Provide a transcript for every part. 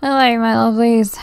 Hello, my lovelies.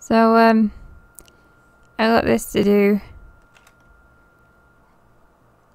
So, um, I got this to do.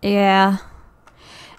Yeah.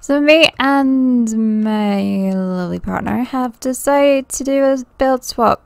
So me and my lovely partner have decided to do a build swap.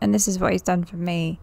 And this is what he's done for me.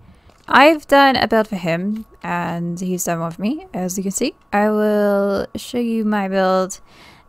I've done a build for him and he's done one for me, as you can see. I will show you my build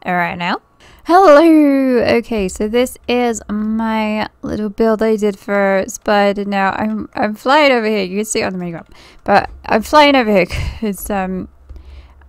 right now. Hello! Okay, so this is my little build I did for Spud. Now, I'm I'm flying over here. You can see it on the minimap. But I'm flying over here because um,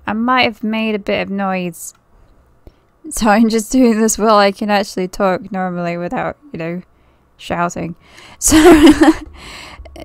I might have made a bit of noise. So I'm just doing this while I can actually talk normally without, you know, shouting. So,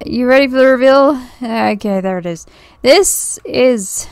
you ready for the reveal? Okay, there it is. This is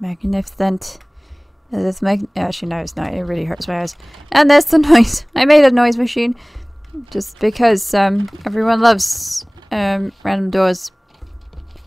magnificent. This make actually no, it's not. It really hurts my eyes. And there's the noise. I made a noise machine just because um, everyone loves um, random doors.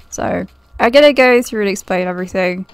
So I'm gonna go through and explain everything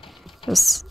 just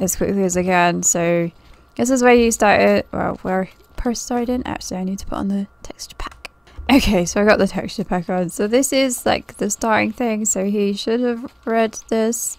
as quickly as I can. So this is where you started. Well, where first started. Actually, I need to put on the texture pack. Okay, so I got the texture pack on. So this is like the starting thing. So he should have read this.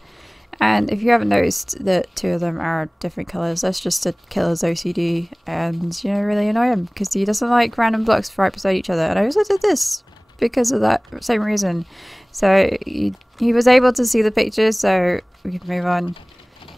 And if you haven't noticed that two of them are different colours, that's just to kill his OCD and, you know, really annoy him because he doesn't like random blocks right beside each other. And I also did this because of that same reason. So he, he was able to see the pictures, so we can move on.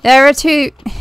There are two...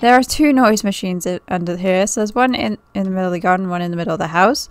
There are two noise machines under here. So there's one in, in the middle of the garden, one in the middle of the house.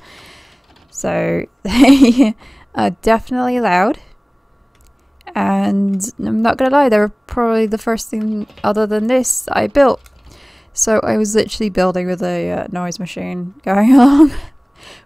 So they are definitely loud. And I'm not gonna lie, they were probably the first thing other than this I built. So I was literally building with a uh, noise machine going along.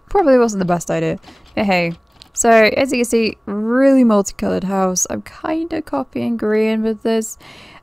probably wasn't the best idea. But hey. So as you can see, really multicolored house. I'm kind of copying green with this.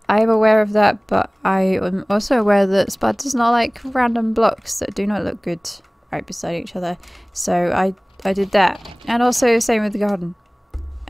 I am aware of that, but I am also aware that Spud does not like random blocks that do not look good right beside each other. So I, I did that. And also same with the garden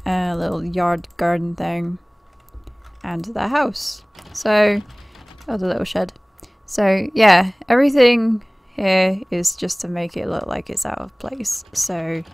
a little yard garden thing and the house. So, oh, the little shed. So yeah, everything here is just to make it look like it's out of place. So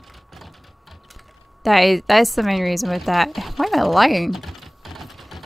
that is that's the main reason with that. Why am I lying?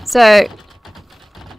So I'm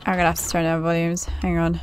gonna have to turn down volumes. Hang on.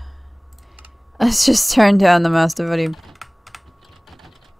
Let's just turn down the master volume.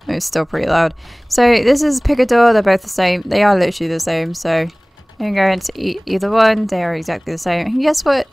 It's still pretty loud. So this is Picador, they're both the same. They are literally the same, so you can go into e either one, they are exactly the same. And guess what?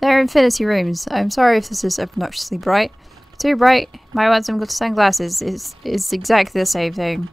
They're infinity rooms. I'm sorry if this is obnoxiously bright. Too bright. My want some sunglasses. It's, it's exactly the same thing.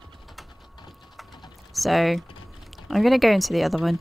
So I'm going to go into the other one.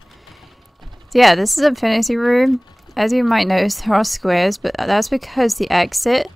So yeah, this is infinity room. As you might notice, there are squares, but that's because the exit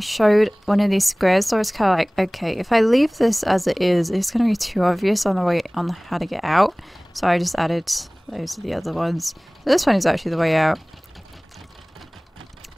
showed one of these squares so I was kind of like okay if I leave this as it is it's going to be too obvious on the way on how to get out. So I just added those to the other ones. So this one is actually the way out.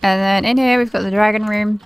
And then in here we've got the dragon room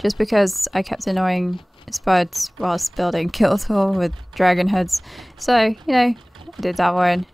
just because I kept annoying Spuds whilst building Guildhall with dragon heads. So you know I did that one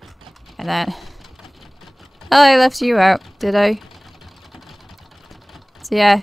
and then oh I left you out did I? So yeah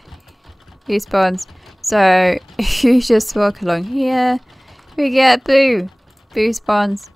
he spawns. So you just walk along here. We get Boo. Boo spawns.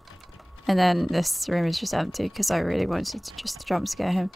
And then this room is just empty because I really wanted to just jump scare him.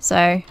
So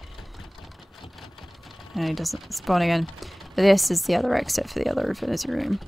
and he doesn't spawn again. But this is the other exit for the other infinity room.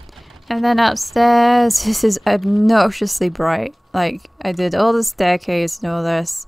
And then upstairs, this is obnoxiously bright. Like, I did all the staircase and all this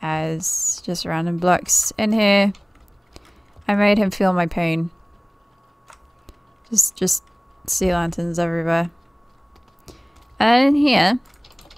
as just random blocks in here. I made him feel my pain. Just, just sea lanterns everywhere. And here,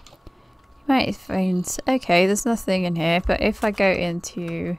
you might find, okay, there's nothing in here, but if I go into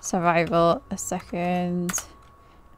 survival a second,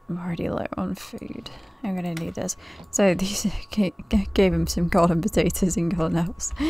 I'm already low on food. I'm gonna need this. So these gave him some golden potatoes and golden apples.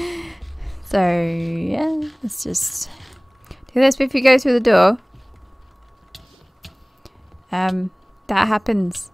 So yeah, let's just do this. But if you go through the door, um, that happens.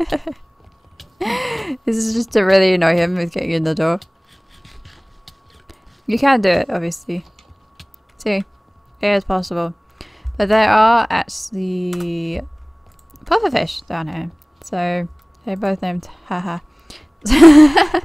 this is just to really annoy him with getting in the door. You can do it, obviously. See, it is possible. But there are actually pufferfish down here. So they're both named Haha.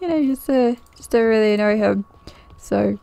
you know, just to just to really annoy him. So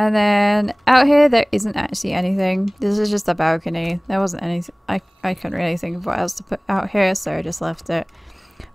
and then out here there isn't actually anything. This is just a balcony. There wasn't anything I I couldn't really think of what else to put out here, so I just left it.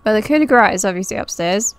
But the coup de grace is obviously upstairs.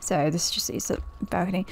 So this just is a balcony.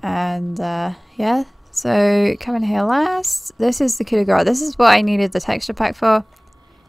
And uh, yeah, so coming here last. This is the coup de grace. This is what I needed the texture pack for.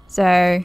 So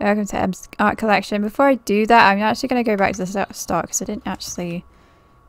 welcome to M's art collection. Before I do that, I'm actually going to go back to the start because I didn't actually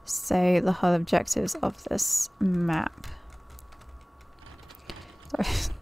say the whole objectives of this map. Sorry.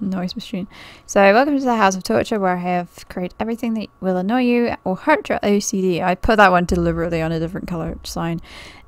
noise machine. So welcome to the House of Torture where I have created everything that will annoy you or hurt your OCD. I put that one deliberately on a different colour sign.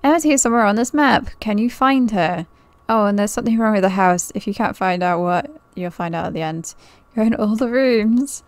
Emma's here somewhere on this map. Can you find her? Oh, and there's something wrong with the house. If you can't find out what, you'll find out at the end. Go in all the rooms.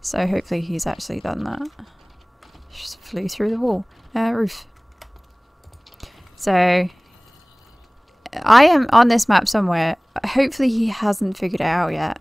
So hopefully he's actually done that. Just flew through the wall. Uh, roof. So I am on this map somewhere. Hopefully he hasn't figured it out yet.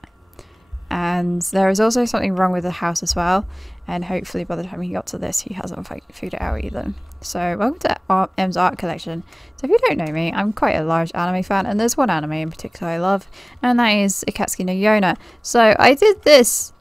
And there is also something wrong with the house as well. And hopefully by the time he got to this, he hasn't figured it out either. So welcome to M's art collection. So if you don't know me, I'm quite a large anime fan. And there's one anime in particular I love. And that is Akatsuki no Yona. So I did this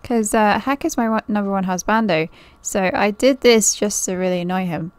because uh, Hak is my one, number one husbando. So I did this just to really annoy him.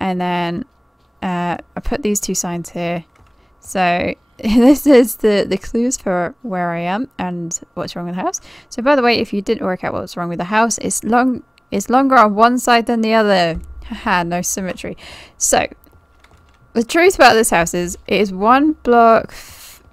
And then uh, I put these two signs here. So this is the, the clues for where I am and what's wrong with the house. So by the way, if you didn't work out what's wrong with the house, it's long it's longer on one side than the other. Haha, no symmetry. So the truth about this house is it is one block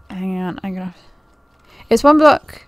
hang on, I'm gonna it's one block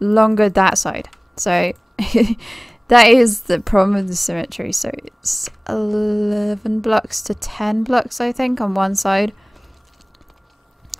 longer that side. So That is the problem with the symmetry. So it's 11 blocks to 10 blocks, I think, on one side.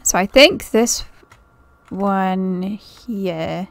So I think this one here.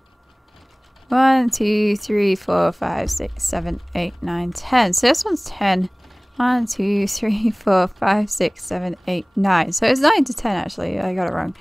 One, two, three, four, five, six, seven, eight, nine, ten. So this one's 10. One, two, three, four, five, six, seven, eight, nine. So it's 9 to 10 actually. I got it wrong.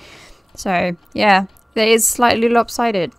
So yeah, it is slightly lopsided.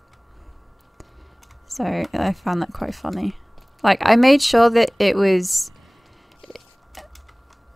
So I found that quite funny. Like I made sure that it was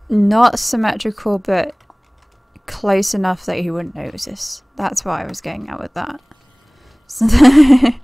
not symmetrical but close enough that he wouldn't notice. That's what I was getting at with that. So and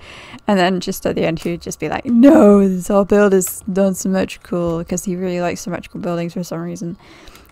then just at the end he would just be like, no, this whole build is non-symmetrical because he really likes symmetrical buildings for some reason.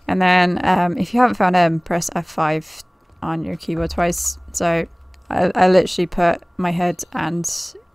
And then um, if you haven't found him, press F5 on your keyboard twice. So I, I literally put my head and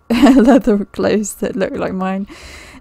leather clothes that look like mine.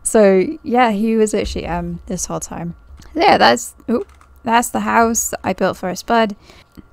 So yeah, he was actually um this whole time. Yeah, that's ooh, that's the house I built for his bud.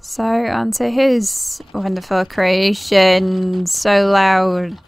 So onto his wonderful creation. So loud.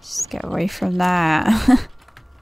Just get away from that.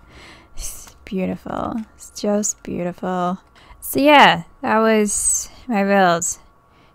it's beautiful. It's just beautiful. So yeah, that was my build.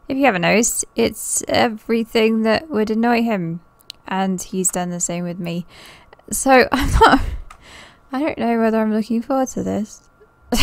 If you haven't noticed, it's everything that would annoy him and he's done the same with me. So I'm not. I don't know whether I'm looking forward to this.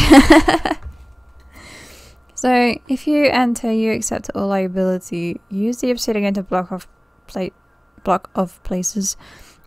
so if you enter, you accept all liability. Use the obsidian to block off plate block of places.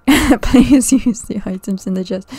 Please use the items in the chest.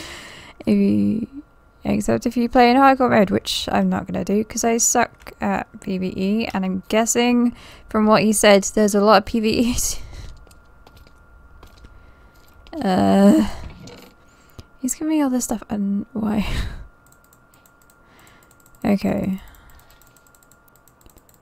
If you except if you play in hardcore mode, which I'm not to do because I suck at PvE, and I'm guessing from what he said, there's a lot of PvE uh, he's giving me all this stuff and why? okay.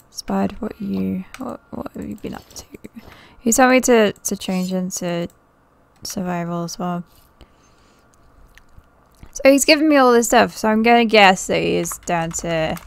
Spud, what you what what have you been up to? He told me to to change into survival as well. So he's giving me all this stuff, so I'm gonna guess that he is down to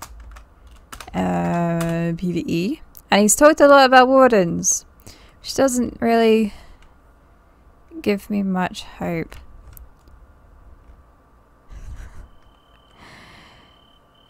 uh, PvE. And he's talked a lot about wardens, which doesn't really give me much hope.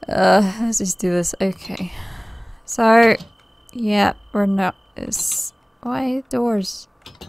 Uh, let's just do this. Okay. So, yeah, we're not. It's, why doors?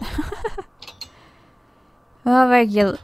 well, regular.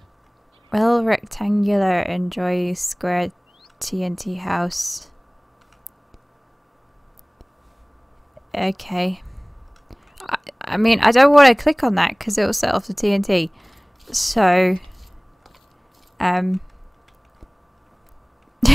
Well, rectangular. Enjoy square TNT house. Okay. I mean, I don't want to click on that because it will set off the TNT. So, um,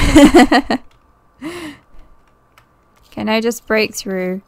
can I just break through?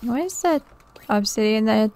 Why is that obsidian there,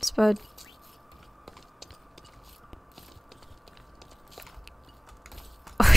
Spud? Oh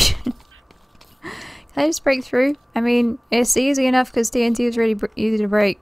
Can I just break through? I mean, it's easy enough because TNT is really easy to break.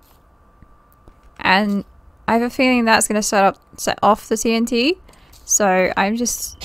And I have a feeling that's going to set up, set off the TNT. So I'm just,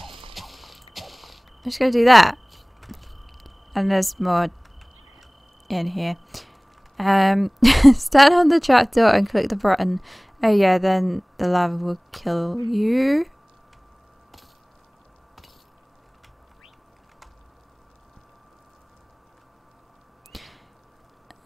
I'm just going to do that. And there's more in here. Um, stand on the trapdoor and click the button. Oh yeah, then the lava will kill you.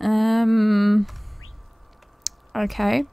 Um. Okay.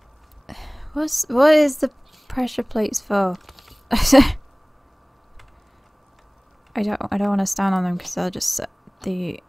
What's what is the pressure plates for? I don't I don't want to stand on them because they'll just set the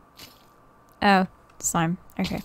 oh slime. Okay.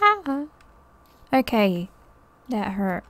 Ah. Okay. That hurt.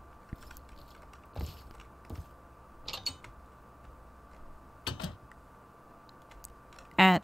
And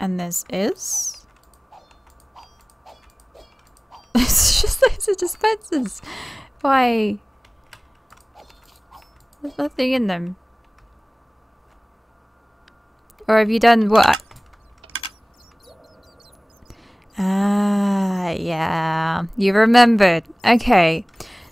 and this is it's just loads of dispensers. Why? There's nothing in them. Or have you done what? Ah, yeah. You remembered. Okay.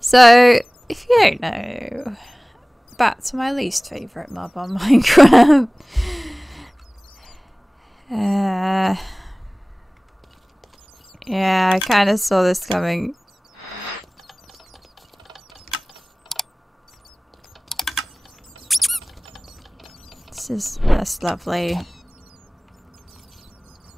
So, if you don't know, back to my least favourite mob on Minecraft. Uh, yeah, I kind of saw this coming. This is that's lovely.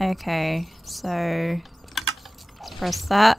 Okay, so press that.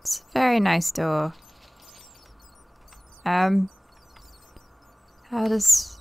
It's a very nice door. Um, how does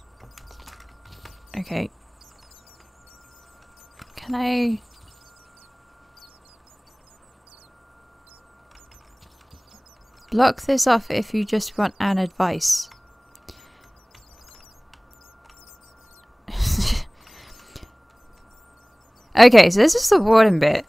Okay. Can I... Block this off if you just want an advice. okay, so this is the warden bit.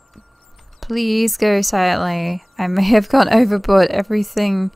Please go silently. I may have gone overboard. Everything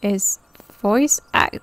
is voice act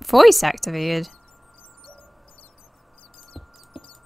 voice activated.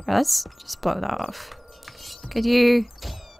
Right, let's just blow that off. Could you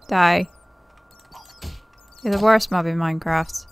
die? You're the worst mob in Minecraft.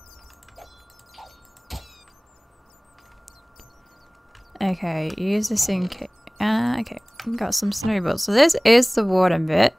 Okay, use this in case. Uh, okay, got some snowballs. So this is the warden bit.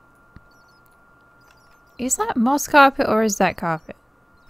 Is that moss carpet or is that carpet?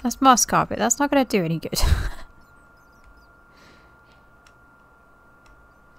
That's moss carpet. That's not going to do any good.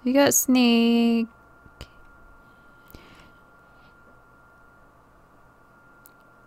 you got sneak.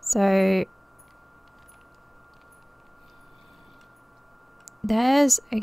So there's a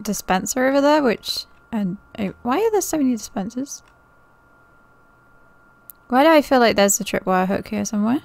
dispenser over there, which and uh, why are there so many dispensers? Why do I feel like there's a tripwire hook here somewhere?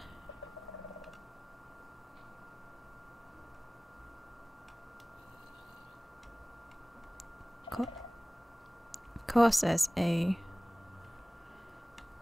Of course there's a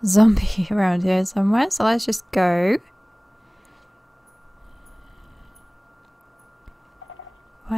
zombie around here somewhere, so let's just go.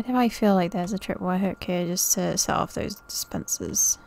Why do I feel like there's a tripwire hook here just to set off those dispensers?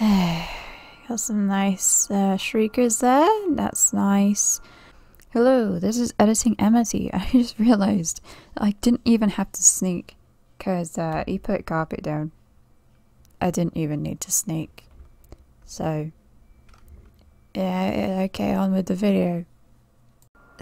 Got some nice uh, shriekers there. That's nice. Hello, this is Editing Emity. I just realized I didn't even have to sneak because uh, he put carpet down. I didn't even need to sneak. So, yeah, okay, on with the video.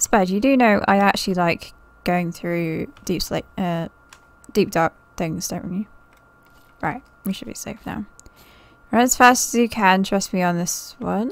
Spud, you do know I actually like going through deep slate, uh, deep dark things, don't you? Right, we should be safe now. Run as fast as you can, trust me on this one.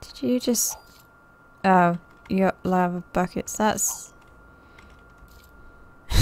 Did you just... Oh, you got lava buckets, that's...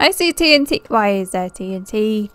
I see TNT. Why is there TNT?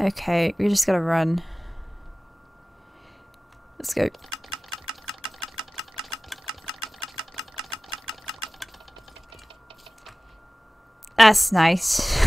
Okay, we just gotta run. Let's go. That's nice.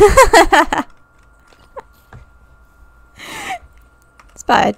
it's bad.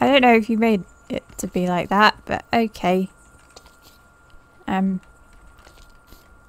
I don't know if you made it to be like that, but okay. Um,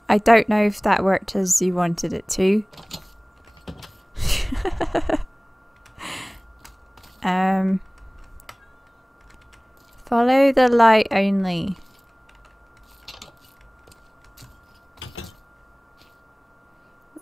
I don't know if that worked as you wanted it to. um, follow the light only.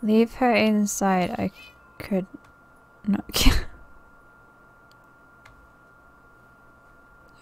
Leave her inside. I could not.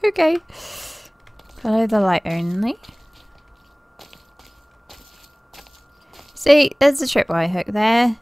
okay. Follow the light only. See, there's a tripwire hook there.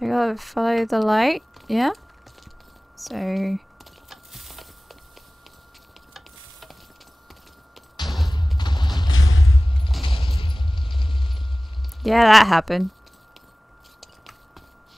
So I gotta follow the light, yeah? So... Yeah, that happened.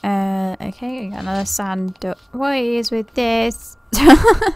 Uh, okay, I got another sand door. What is with this? I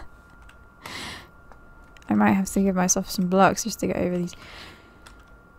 might have to give myself some blocks just to get over these.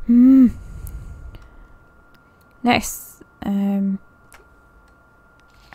Hmm. Next, um,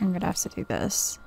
I'm gonna have to do this.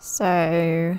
So,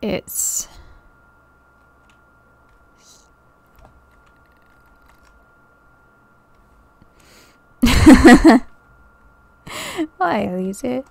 it's Why is it?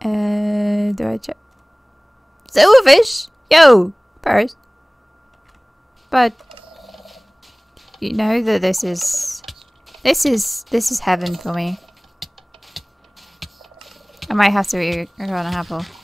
Uh, do I check? Silverfish! Yo! First. But, you know that this is, this is, this is heaven for me. I might have to eat a an apple.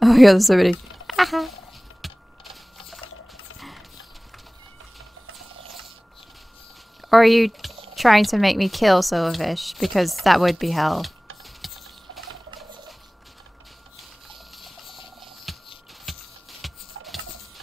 Oh my god, there's so many. or are you trying to make me kill Silverfish because that would be hell.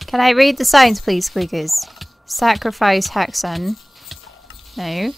Can I read the signs, please, Squeakers? Sacrifice Hexen. No.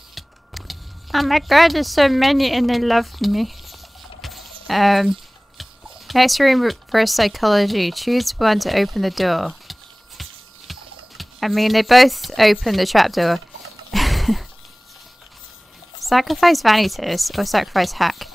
Oh my god, there's so many and they love me. Um, next room, reverse psychology. Choose one to open the door. I mean, they both open the trapdoor. Sacrifice Vanitas or sacrifice Hak?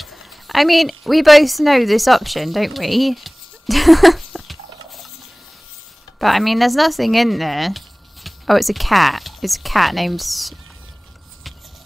I mean, we both know this option, don't we? but I mean, there's nothing in there. Oh, it's a cat. It's a cat named...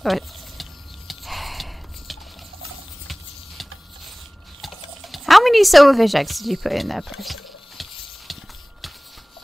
Oh, How many silverfish eggs did you put in there, person?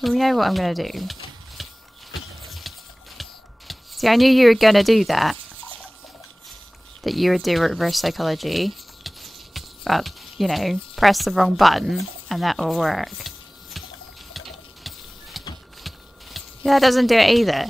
We know what I'm going to do. See, I knew you were going to do that that you would do reverse psychology. But, you know, press the wrong button and that will work. Yeah, that doesn't do it either.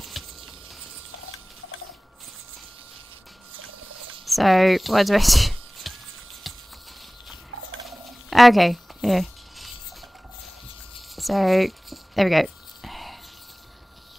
So, what do I? Okay, yeah. So, there we go.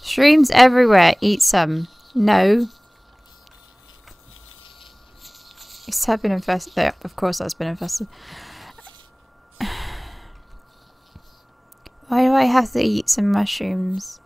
Streams everywhere, eat some. No, It's been infested. Yeah, of course that's been infested. Why do I have to eat some mushrooms?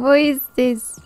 What is this?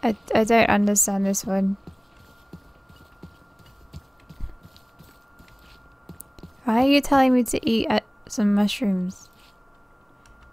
I, I don't understand this one. Why are you telling me to eat uh, some mushrooms?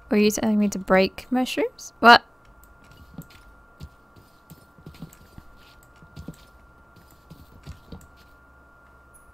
Are you telling me to break mushrooms? What?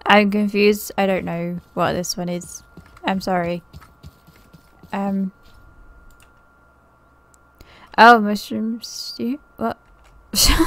I'm confused. I don't know what this one is. I'm sorry. Um. Oh, mushroom stew? What? Check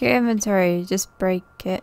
your inventory. Just break it.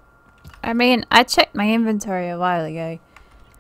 I mean, I checked my inventory a while ago.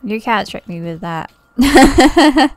You can't trick me with that.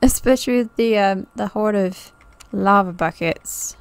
Especially with the um, the horde of lava buckets.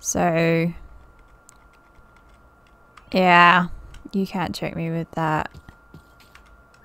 So, yeah, you can't trick me with that.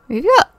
We've got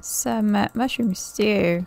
some uh, mushroom stew.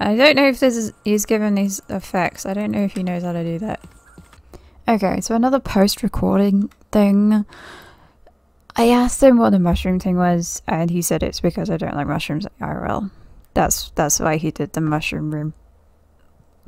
I don't know if this is he's given these effects. I don't know if he knows how to do that. Okay, so another post-recording thing. I asked him what the mushroom thing was, and he said it's because I don't like mushrooms IRL. That's that's why he did the mushroom room.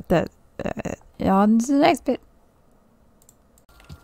That uh, on to the next bit.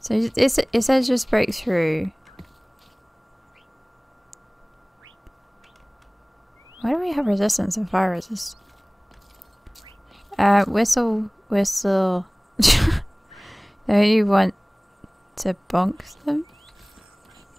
So it, it says just break through. Why do we have resistance and fire resist? Uh, whistle, whistle. Don't you want to bonk them?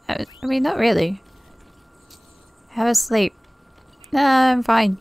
I mean, not really. Have a sleep. Nah, I'm fine.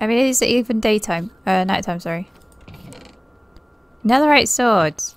I mean, it's even daytime. Uh, nighttime, sorry. Netherite swords.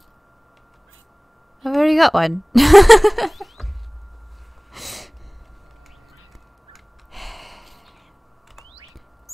I've already got one. Let's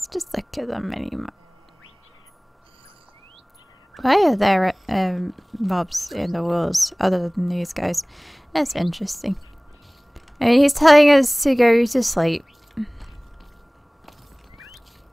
just look at them anymore. Why are there um, mobs in the walls other than these guys? That's interesting. And he's telling us to go to sleep.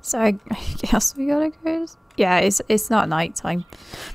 So I, I guess we gotta go. Yeah, it's it's not night time.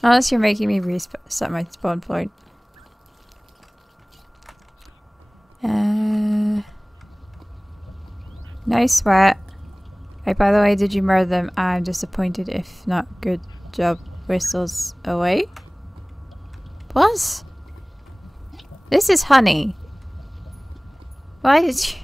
Unless you're making me reset my spawn point. Uh, nice sweat. Hey, by the way, did you murder them? I'm disappointed if not. Good job. Whistles away. What? This is honey. Why did you...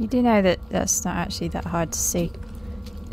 You do know that that's not actually that hard to see.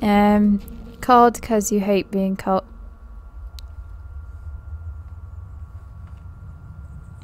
um, cold because you hate being cold.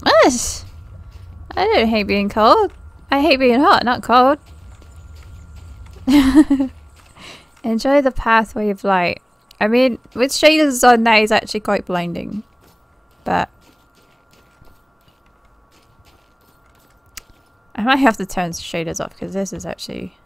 What? I don't hate being cold. I hate being hot, not cold. Enjoy the pathway of light. I mean, with shaders on that is actually quite blinding. But I might have to turn shaders off because this is actually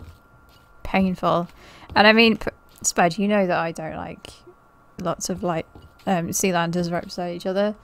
painful. And I mean, Spud, you know that I don't like lots of like um, sea lanterns right beside each other.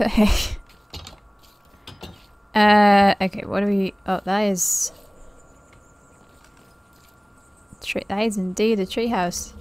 uh, okay, what do we? Oh, that is. Tree. That is indeed a treehouse.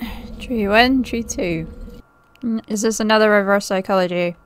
Tree one, tree two. Is this another reverse psychology?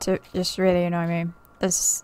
To just really annoy me. This.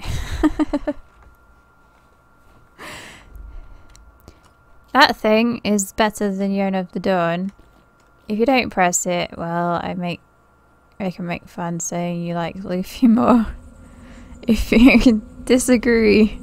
that thing is better than Yona of the Dawn. If you don't press it, well, I make I can make fun saying you like Luffy more. if you disagree,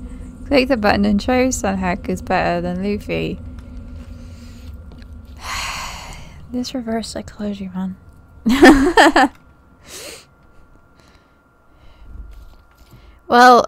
click the button and show Son Hak is better than Luffy. This reverse psychology, man. well,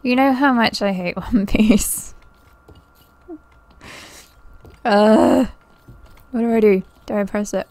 you know how much I hate One Piece. uh, what do I do? Do I press it?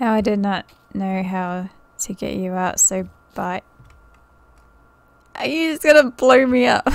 Oh, I did not know how to get you out, so bye. Are you just gonna blow me up?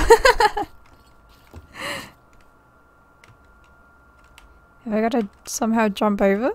Have I gotta somehow jump over?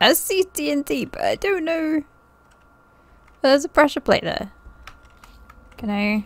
I see TNT, but I don't know. There's a pressure plate there. Can I...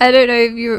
I don't know if you.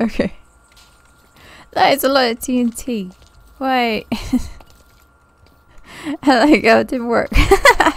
okay. That is a lot of TNT. Wait. I like how it didn't work. well,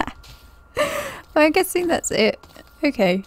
I'm guessing that's it. Okay.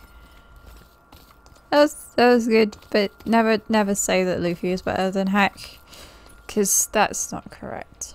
That was, that was good, but never never say that Luffy is better than Hak, because that's not correct.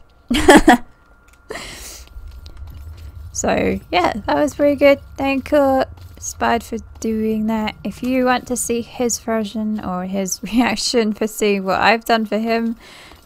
so yeah, that was pretty good. Thank you, Spide, for doing that. If you want to see his version or his reaction for seeing what I've done for him,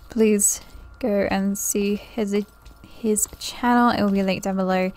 please go and see his his channel. It will be linked down below.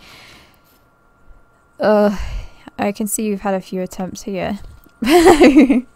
Uh, I can see you've had a few attempts here. anyway,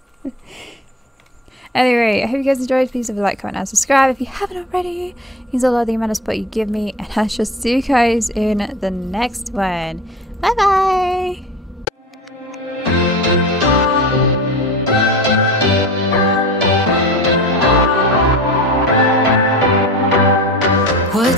I hope you guys enjoyed. Please leave a like, comment, and subscribe if you haven't already. Means a lot of the amount of support you give me. And I shall see you guys in the next one. Bye bye!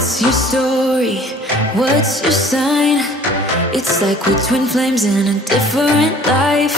What's your story? What's your sign? It's like we're twin flames in a different life.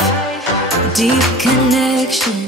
Deep connection